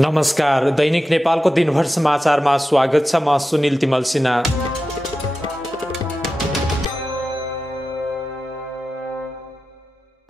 नमस्कार दैनिक नेपालको दिनभर समाचारमा स्वागत छ म सुनिल तिमल सिन्हा।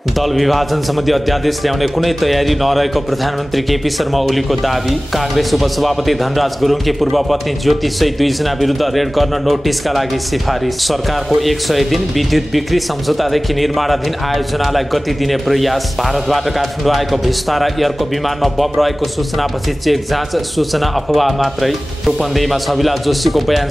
दल विभाजन सम्बन्धी अध्यादेश ल्याउने कुनै तयारी नरहेको प्रधानमन्त्री केपी शर्मा ओलीको दावी। काङ्ग्रेस उपसभापति धनराज गुरुङकी पूर्व पत्नी ज्योति सहित दुईजना विरुद्ध रेड गर्न नोटिसका लागि सिफारिस। सरकारको एक सय दिन विद्युत बिक्री सम्झौतादेखि निर्माणाधीन आयोजनालाई गति दिने प्रयास। भारतबाट काठमाडौँ आएको भिस्तारा एयरको विमानमा बम रहेको सूचनापछि चेक जाँच सूचना अफवाह मात्रै। रूपन्देहीमा सविला जोशीको बयान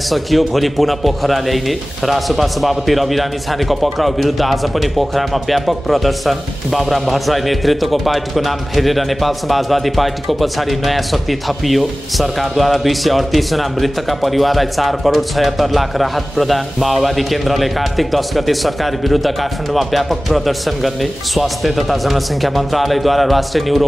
सकियो भोलि पुनः पोखरा ल्याइने। रासोपा सभापति रवि रामी छानेको पक्राउ विरुद्ध आज पनि पोखरामा व्यापक प्रदर्शन। प्रदर्शन। बाबुराम भट्टराई नेतृत्वको पार्टीको नाम फेरेर नेपाल समाजवादी पार्टीको पछाडि नयाँ शक्ति थपियो। सरकारद्वारा दुई सय अडतिसजना मृतकका परिवारलाई चार करोड छयत्तर लाख राहत प्रदान। माओवादी केन्द्रले कार्तिक दस गते सरकार विरुद्ध काठमाडौँमा व्यापक प्रदर्शन गर्ने। स्वास्थ्य तथा जनसङ्ख्या मन्त्रालयद्वारा राष्ट्रिय न्युरो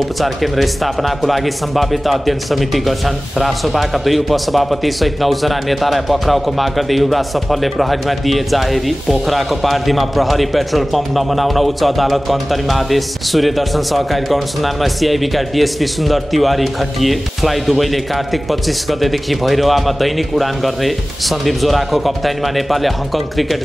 उपचार केन्द्र स्थापनाको लागि सम्भावित अध्ययन समिति गठन। रासोपाका दुई उपसभापति सहित नौजना नेतालाई पक्राउको माग गर्दै युवराज सफलले प्रहरीमा दिए जाहेरी। पोखराको पार्टीमा प्रहरी पेट्रोल पम्प नमनाउन उच्च अदालत अदालतको अन्तरिम आदेश सूर्य दर्शन सहकारीको अनुसन्धानमा सिआइबीका डिएसपी सुन्दर तिवारी खटिए। फ्लाइ दुबईले कार्तिक पच्चिस गतेदेखि भैरवामा दैनिक उडान गर्ने। सन्दीप जोराको कप्तानीमा नेपालले हङकङ क्रिकेट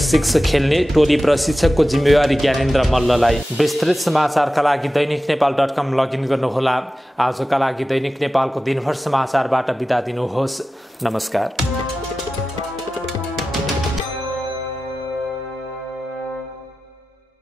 सिक्स खेल्ने टोली प्रशिक्षकको जिम्मेवारी ज्ञानेन्द्र मल्ललाई। विस्तृत समाचारका लागि दैनिक नेपाल डट कम लगइन गर्नुहोला। आजका लागि दैनिक नेपालको दिनभर समाचारबाट बिदा दिनुहोस्। नमस्कार।